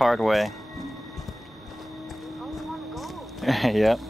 hard way. yep.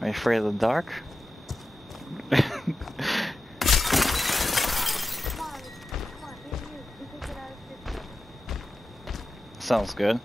Are you afraid of the dark? Sounds good.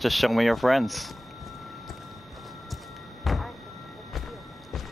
Just show me your friends.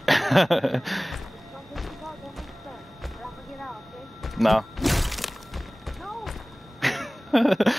No.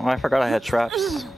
Oh, I forgot I had traps.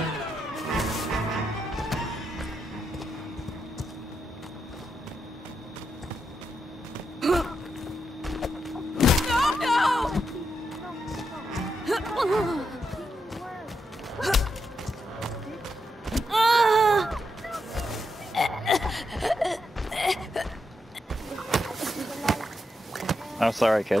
I'm sorry, kid.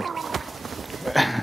That's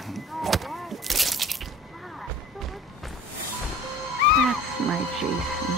my Jason.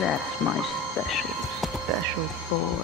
That's my special, special boy.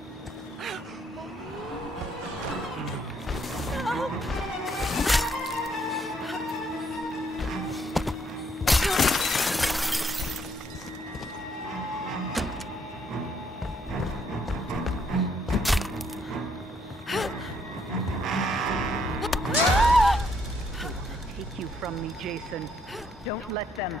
Don't let them...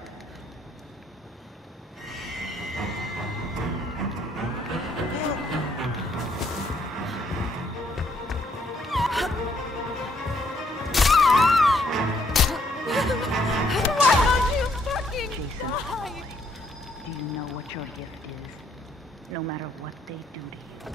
your gift is, no matter what they do to you,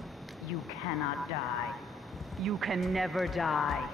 you cannot die. You can never die.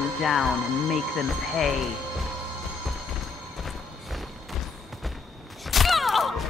Them down and make them pay. No!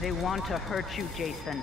They want to hurt you, Jason.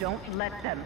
Don't let them.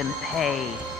And pay.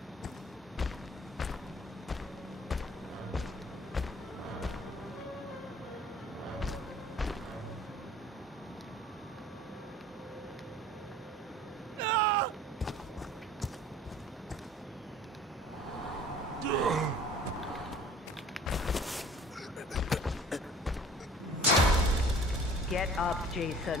Get up, Jason.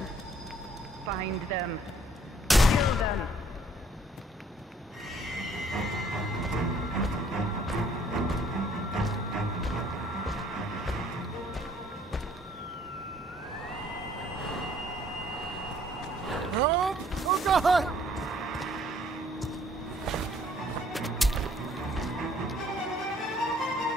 Find them. Kill them. Oh, oh God!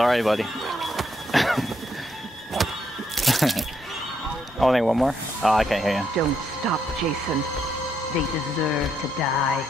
Sorry, buddy. Only one more? Oh, I can't hear you. Don't stop, Jason. They deserve to die.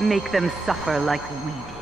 Make them suffer like we did.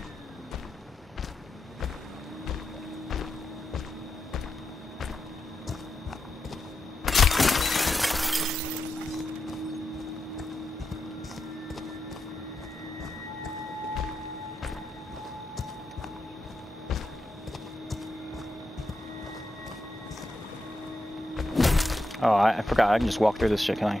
Oh, I, I forgot. I can just walk through this shit, can I?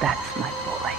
That's my boy.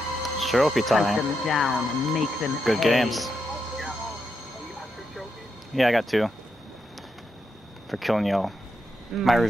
Trophy Hunt time. them down and make them Good pay. games. Yeah, I got two. For killing y'all. My mm. revenge.